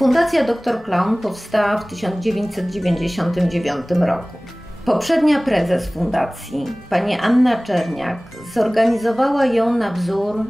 Fundacja Dr Clown powstała w 1999 roku. Poprzednia prezes fundacji, pani Anna Czerniak, zorganizowała ją na wzór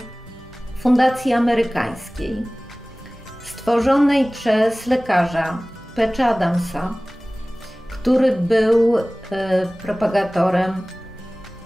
Fundacji Amerykańskiej, stworzonej przez lekarza Pecza Adamsa, który był e, propagatorem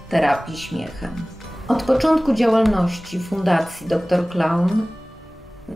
terapii śmiechem. Od początku działalności Fundacji Dr Clown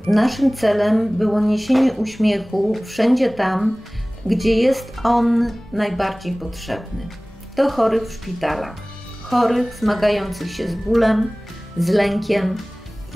naszym celem było niesienie uśmiechu wszędzie tam, gdzie jest on najbardziej potrzebny. Do chorych w szpitalach, chorych zmagających się z bólem, z lękiem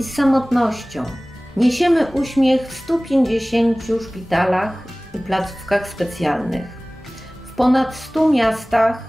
i z samotnością. Niesiemy uśmiech w 150 szpitalach i placówkach specjalnych, w ponad 100 miastach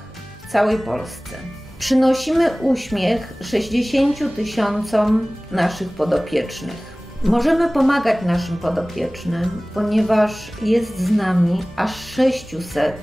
w całej Polsce. Przynosimy uśmiech 60 tysiącom naszych podopiecznych. Możemy pomagać naszym podopiecznym, ponieważ jest z nami aż 600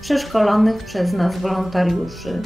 przeszkolonych przez nas wolontariuszy,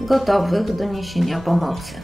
gotowych do niesienia pomocy.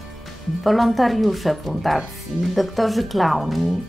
Wolontariusze fundacji, doktorzy klauni,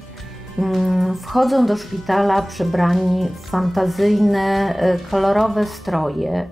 mm, wchodzą do szpitala przebrani w fantazyjne, e, kolorowe stroje.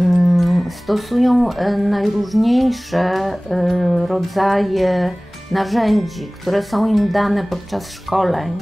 Mm, stosują e, najróżniejsze e, rodzaje narzędzi, które są im dane podczas szkoleń.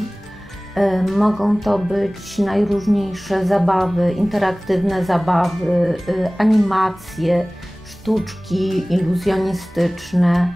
Mogą to być najróżniejsze zabawy, interaktywne zabawy, animacje, sztuczki iluzjonistyczne,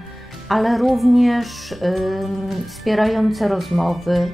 ale również wspierające rozmowy,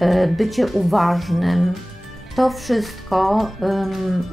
e, bycie uważnym. To wszystko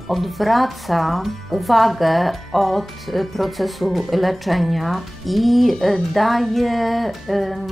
odwraca uwagę od procesu leczenia i e, daje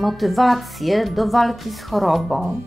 motywację do walki z chorobą,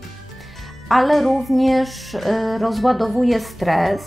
ale również rozładowuje stres,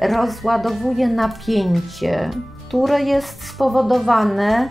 rozładowuje napięcie, które jest spowodowane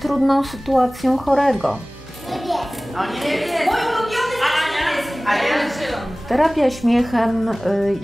trudną sytuacją chorego. Terapia śmiechem y,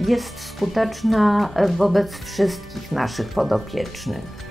jest skuteczna wobec wszystkich naszych podopiecznych.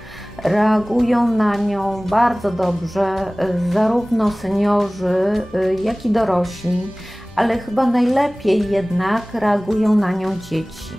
Reagują na nią bardzo dobrze y, zarówno seniorzy, y, jak i dorośli, ale chyba najlepiej jednak reagują na nią dzieci.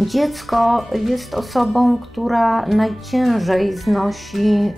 Dziecko jest osobą, która najciężej znosi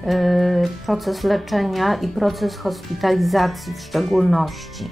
proces leczenia i proces hospitalizacji w szczególności.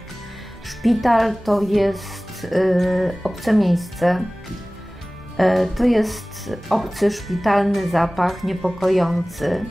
Szpital to jest y, obce miejsce, y, to jest obcy szpitalny zapach niepokojący,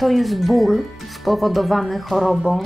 to jest ból spowodowany chorobą,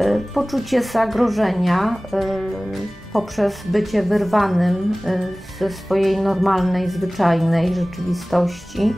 Y, poczucie zagrożenia poprzez bycie wyrwanym ze swojej normalnej, zwyczajnej rzeczywistości.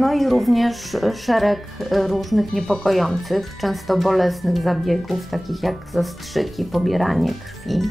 No i również szereg różnych niepokojących, często bolesnych zabiegów, takich jak zastrzyki, pobieranie krwi.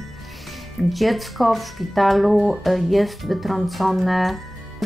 Dziecko w szpitalu jest wytrącone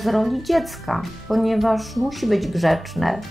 z roli dziecka, ponieważ musi być grzeczne,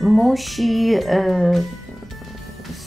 musi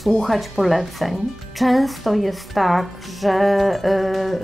słuchać poleceń. Często jest tak, że,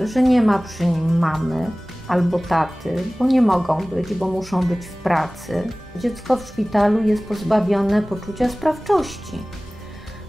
y, że nie ma przy nim mamy albo taty, bo nie mogą być, bo muszą być w pracy. Dziecko w szpitalu jest pozbawione poczucia sprawczości,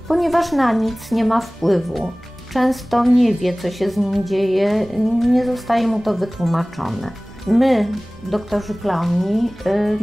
ponieważ na nic nie ma wpływu. Często nie wie, co się z nim dzieje, nie zostaje mu to wytłumaczone. My, doktorzy klauni, y,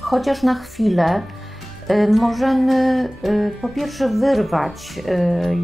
chociaż na chwilę, Y, możemy y, po pierwsze wyrwać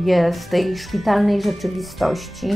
je z tej szpitalnej rzeczywistości,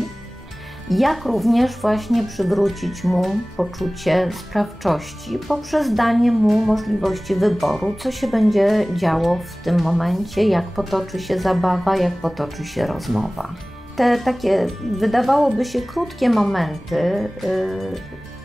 jak również właśnie przywrócić mu poczucie sprawczości poprzez danie mu możliwości wyboru, co się będzie działo w tym momencie, jak potoczy się zabawa, jak potoczy się rozmowa. Te takie wydawałoby się krótkie momenty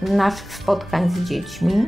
naszych spotkań z dziećmi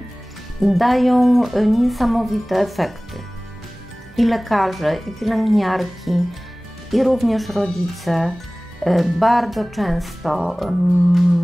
dają niesamowite efekty. I lekarze, i pielęgniarki, i również rodzice bardzo często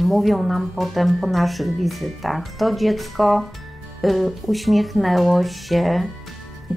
mówią nam potem po naszych wizytach: To dziecko y, uśmiechnęło się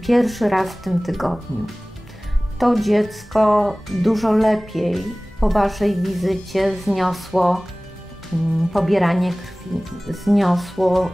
pierwszy raz w tym tygodniu. To dziecko dużo lepiej po Waszej wizycie zniosło Mm, pobieranie krwi, zniosło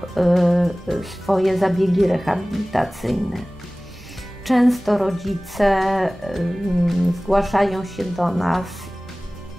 y, swoje zabiegi rehabilitacyjne. Często rodzice zgłaszają się do nas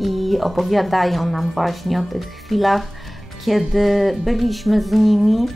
i opowiadają nam właśnie o tych chwilach, kiedy byliśmy z nimi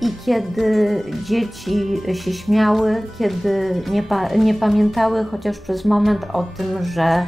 i kiedy dzieci się śmiały, kiedy nie, pa nie pamiętały chociaż przez moment o tym, że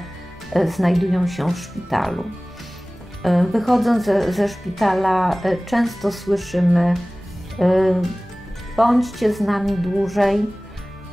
e, znajdują się w szpitalu. E, wychodząc ze, ze szpitala, e, często słyszymy: bądźcie z nami dłużej,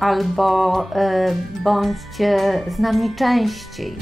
albo bądźcie z nami częściej.